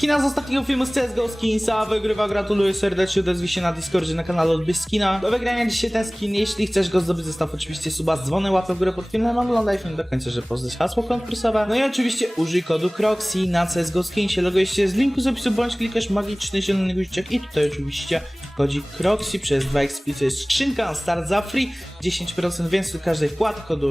Skina z ostatniego filmu z CSGO Skinsa wygrywa, gratuluję serdecznie, odezwij się na Discordzie na kanale Odbierz Skina. Do wygrania dzisiaj ten skin, jeśli chcesz go zdobyć, zostaw oczywiście suba z łapę w górę pod filmem, oglądaj film do końca, żeby poznać hasło konkursowe. No i oczywiście użyj kodu CROXY na CSGO Skinsie, logujesz się z linku z opisu, bądź klikasz magiczny zielony guziczek i tutaj oczywiście kodzik CROXY przez 2xp, to jest skrzynka start za free, 10% więcej każdej wpłaty, kodu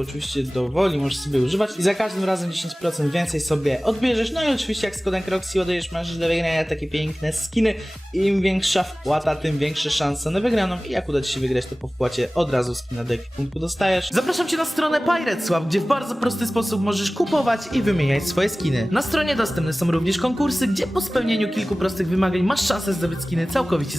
oczywiście dowoli, możesz sobie używać i za każdym razem 10% więcej sobie odbierzesz, no i oczywiście jak z kodem CROXY ładujesz masz do wygrania takie piękne skiny, im większa wpłata, tym większe szanse na wygraną i jak uda Ci się wygrać, to po wpłacie od razu skina do ekwipunku dostajesz. Zapraszam Cię na stronę Pirateswap, gdzie w bardzo prosty sposób możesz kupować i wymieniać swoje skiny. Na stronie dostępne są również konkursy, gdzie po spełnieniu kilku prostych wymagań masz szansę zdobyć skiny całkowicie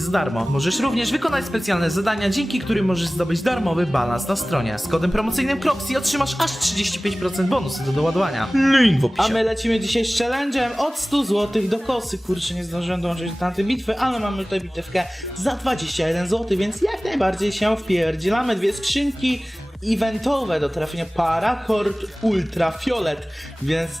za darmo. Możesz również wykonać specjalne zadania, dzięki którym możesz zdobyć darmowy balans na stronie. Z kodem promocyjnym CROXY otrzymasz aż 35% bonusu do doładowania. Link w opisie. A my lecimy dzisiaj z challenge'em od 100 zł do kosy. Kurczę, nie zdążyłem dołączyć do tamtej bitwy, ale mamy tutaj bitewkę za 21 zł, więc jak najbardziej się wpierdzielamy. Dwie skrzynki eventowe do trafienia Paracord Ultrafiolet, więc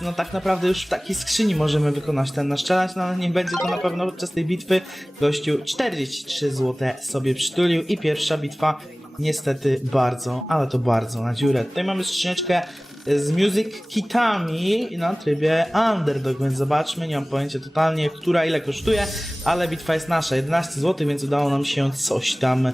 no tak naprawdę już w takiej skrzyni możemy wykonać ten nasz challenge, no ale nie będzie to na pewno podczas tej bitwy. Gościu 43 zł sobie przytulił i pierwsza bitwa niestety bardzo, ale to bardzo na dziurę. Tutaj mamy skrzyneczkę z music kitami na trybie underdog, więc zobaczmy, nie mam pojęcia totalnie, która ile kosztuje, ale bitwa jest nasza, 11 zł, więc udało nam się coś tam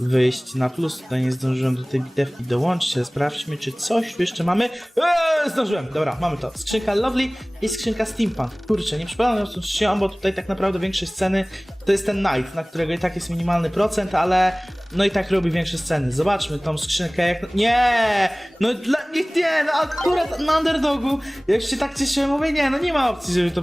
wyjść na plus. Tutaj nie zdążyłem do tej bitewki dołączyć, sprawdźmy, czy coś tu jeszcze mamy. Eee, zdążyłem, dobra, mamy to. Skrzynka Lovely i skrzynka Steampunk. Kurczę, nie przypadam na tą trzecią, bo tutaj tak naprawdę większe sceny to jest ten Knight, na którego i tak jest minimalny procent, ale no i tak robi większe sceny. Zobaczmy tą skrzynkę jak... Nie! No dla nie, nie, no akurat na underdogu, jak się tak cieszyłem, mówię, nie, no nie ma opcji, żeby to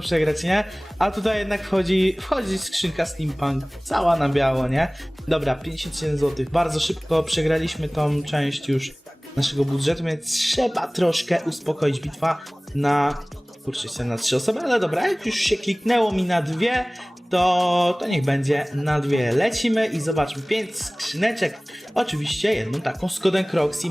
przegrać, nie? A tutaj jednak wchodzi, wchodzi skrzynka Steampunk, cała na biało, nie? Dobra, 57 zł, bardzo szybko przegraliśmy tą część już naszego budżetu, więc trzeba troszkę uspokoić bitwa na... Kurczę, na trzy osoby, ale dobra, jak już się kliknęło mi na dwie, to, to niech będzie na dwie. Lecimy i zobaczmy. Pięć skrzyneczek. Oczywiście jedną taką z kodem Croxy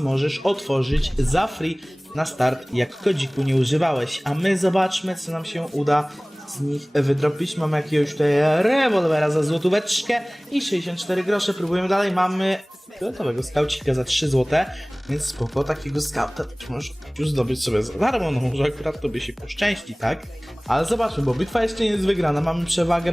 możesz otworzyć za free na start, jak kodziku nie używałeś. A my zobaczmy, co nam się uda z nich wydropić. Mamy jakiegoś tutaj rewolwera za złotóweczkę i 64 grosze. Próbujemy dalej. Mamy fioletowego skaucika za 3 złote, więc spoko, takiego skauta możesz już zdobyć sobie za darmo, no może akurat tobie się poszczęści, tak? Ale zobaczmy, bo bitwa jeszcze nie jest wygrana, mamy przewagę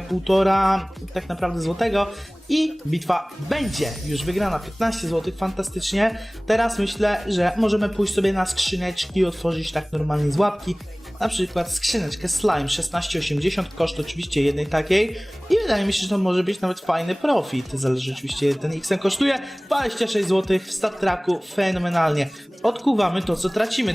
półtora tak naprawdę złotego i bitwa będzie już wygrana, 15 zł, fantastycznie. Teraz myślę, że możemy pójść sobie na skrzyneczki, otworzyć tak normalnie z łapki, na przykład skrzyneczkę Slime 1680, koszt oczywiście jednej takiej i wydaje mi się, że to może być nawet fajny profit, zależy oczywiście ten XM kosztuje, 26 zł w stat tracku, fenomenalnie. Odkuwamy to co tracimy,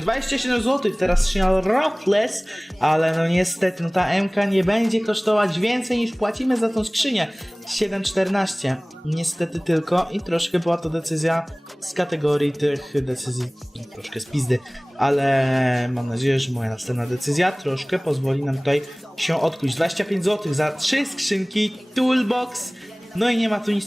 27 zł, teraz skrzynia Rockless, ale no niestety no ta MK nie będzie kosztować więcej niż płacimy za tą skrzynię, 7,14, niestety tylko i troszkę była to decyzja z kategorii tych decyzji, troszkę z pizdy, ale mam nadzieję, że moja następna decyzja troszkę pozwoli nam tutaj się odkuć. 25 zł za trzy skrzynki, toolbox. No i nie ma tu nic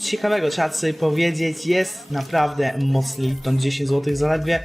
ciekawego, trzeba sobie powiedzieć, jest naprawdę mocny Lipton, 10 zł zaledwie.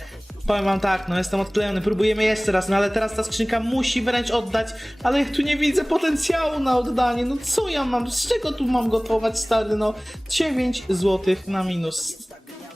Powiem wam tak, no jestem odklejony, próbujemy jeszcze raz, no ale teraz ta skrzynka musi wręcz oddać, ale ja tu nie widzę potencjału na oddanie, no co ja mam, z czego tu mam gotować stary, no 9 zł na minus.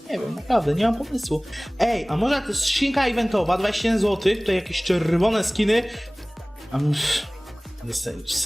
Nie wiem, naprawdę, nie mam pomysłu. Ej, a może to skrzynka eventowa, 27 zł, tutaj jakieś czerwone skiny. Um,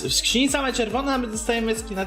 skrzyni same czerwone, a my dostajemy skina.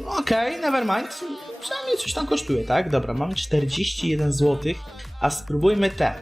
No Okej, never mind. Przynajmniej coś tam kosztuje, tak? Dobra, mamy 41 zł, a spróbujmy te.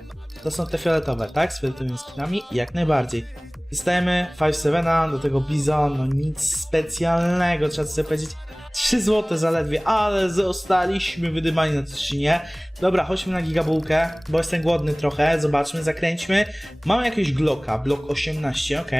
To są te fioletowe, tak? Z fioletowymi skinami? Jak najbardziej. Dostajemy 5-7, do tego Bizon, no nic specjalnego, trzeba sobie powiedzieć. 3 zł zaledwie, ale zostaliśmy wydymani na skrzynię. Dobra, chodźmy na gigabułkę, bo jestem głodny trochę. Zobaczmy, zakręćmy. Mamy jakiegoś Glocka, blok 18, ok.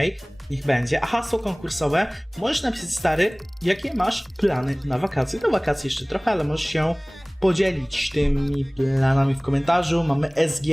Niech będzie. A hasło konkursowe możesz napisać stary, jakie masz plany na wakacje. Do wakacji jeszcze trochę, ale możesz się podzielić tymi planami w komentarzu. Mamy SG,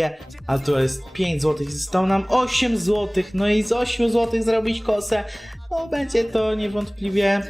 a to jest 5 zł. Zostało nam 8 zł. No i z 8 zł zrobić kosę. No będzie to niewątpliwie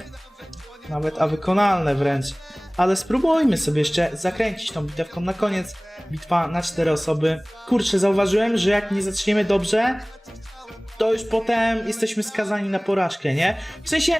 nawet a wykonalne wręcz. Ale spróbujmy sobie jeszcze zakręcić tą bitewką na koniec. Bitwa na cztery osoby. Kurczę, zauważyłem, że jak nie zaczniemy dobrze, to już potem jesteśmy skazani na porażkę, nie? W sensie,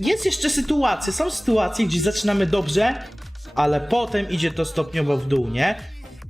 jest jeszcze sytuacje, są sytuacje, gdzie zaczynamy dobrze, ale potem idzie to stopniowo w dół, nie?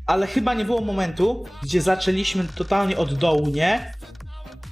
Ale chyba nie było momentu, gdzie zaczęliśmy totalnie od dołu, nie?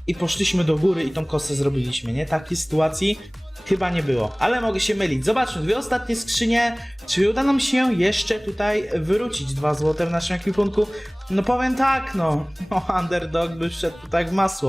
I poszliśmy do góry i tą kosę zrobiliśmy, nie? Takiej sytuacji chyba nie było, ale mogę się mylić. Zobaczmy, dwie ostatnie skrzynie. Czy uda nam się jeszcze tutaj wyrzucić dwa złote w naszym ekwipunku? No powiem tak, no. No, underdog by wszedł tak w masło.